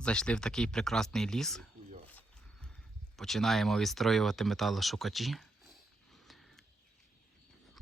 Зайшли в такий прекрасний ліс. Починаємо відстроювати металошукачі.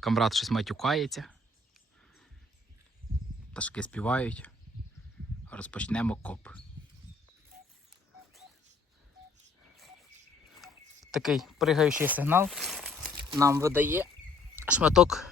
Камрад щось матюкається. Пташки співають. Розпочнемо коп. Такий пригаючий сигнал нам видає шматок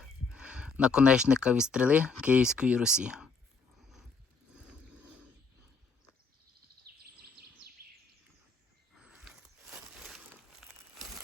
наконечника від стріли Київської Русі.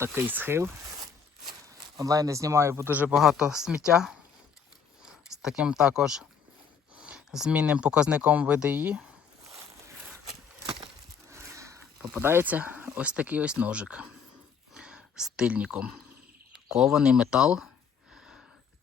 Такий схил. Онлайн не знімаю, дуже багато сміття. З таким також змінним показником VDI. Попадається ось такий ось ножик з тильником. Кований метал,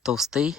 товстий,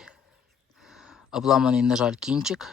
обламаний, на жаль, кінчик.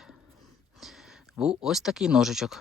Був ось такий ножичок.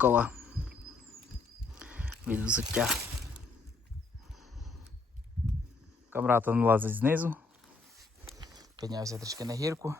Підкова від взуття. Камрад он лазить знизу. Піднявся трішки на гірку.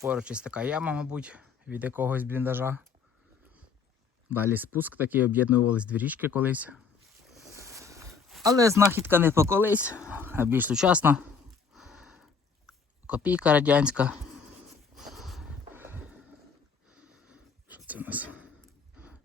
Поруч ось така яма, мабуть, від якогось бліндажа. Далі спуск такий, об'єднувались дві річки колись. Але знахідка не по колись, а більш сучасна. Копійка радянська. Що це у нас?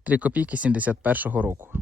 3 копійки 71-го року.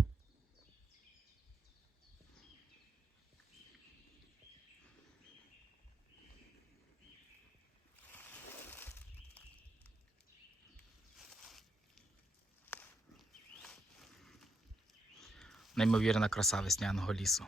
Неймовірна краса весняного лісу.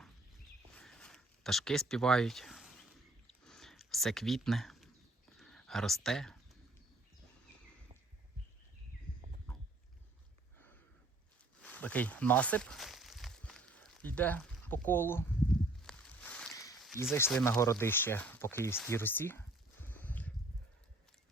Пташки співають, все квітне, росте. Такий насип йде по колу. І зайшли на городище по Київській Русі.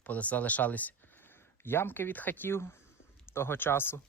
Залишались ямки від хатів того часу.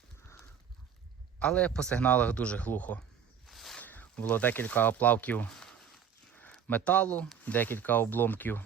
Але по сигналах дуже глухо. Було декілька оплавків металу, декілька обломків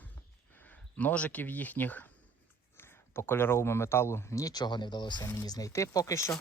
ножиків їхніх. По кольоровому металу нічого не вдалося мені знайти поки що.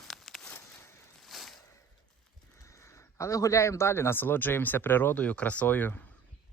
Але гуляємо далі, насолоджуємося природою, красою,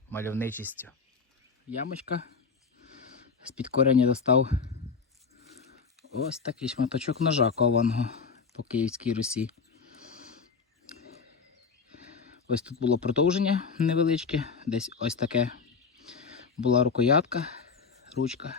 мальовничістю. Ямочка. З-під корення достав ось такий шматочок ножа кованого по Київській Русі. Ось тут було продовження невеличке, десь ось таке була рукоятка, ручка.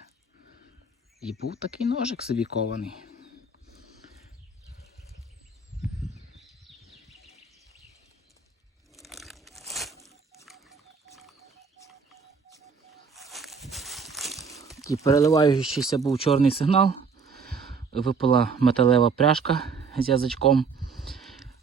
І був такий ножик собі кований. Такий переливаючийся був чорний сигнал. Випала металева пряжка з язичком.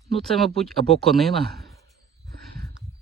Ну, це, мабуть, або конина,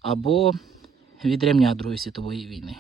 або від ремня Другої світової війни.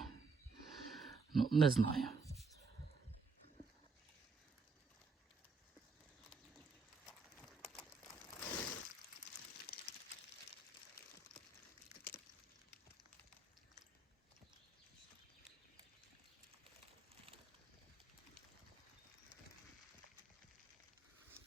Ну, не знаю.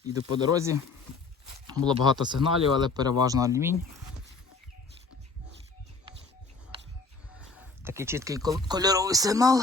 Іду по дорозі. Було багато сигналів, але переважно алюмінь. Такий чіткий кольоровий сигнал.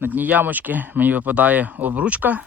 На дні ямочки мені випадає обручка.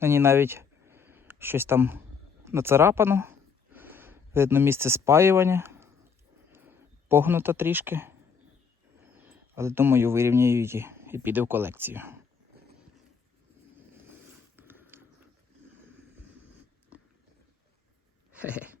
На ній навіть щось там нацарапано. Видно місце спаювання. Погнуто трішки. Але думаю, вирівняю її і піде в колекцію. Хе-хе.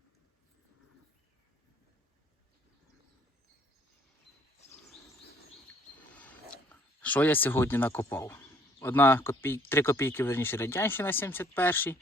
Що я сьогодні накопав? Одна копій... 3 копійки, верніше, Радянщина 71,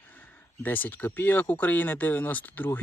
10 копійок України 92,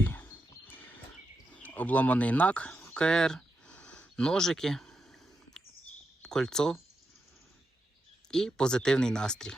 обломаний НАК КР, ножики, кольцо і позитивний настрій.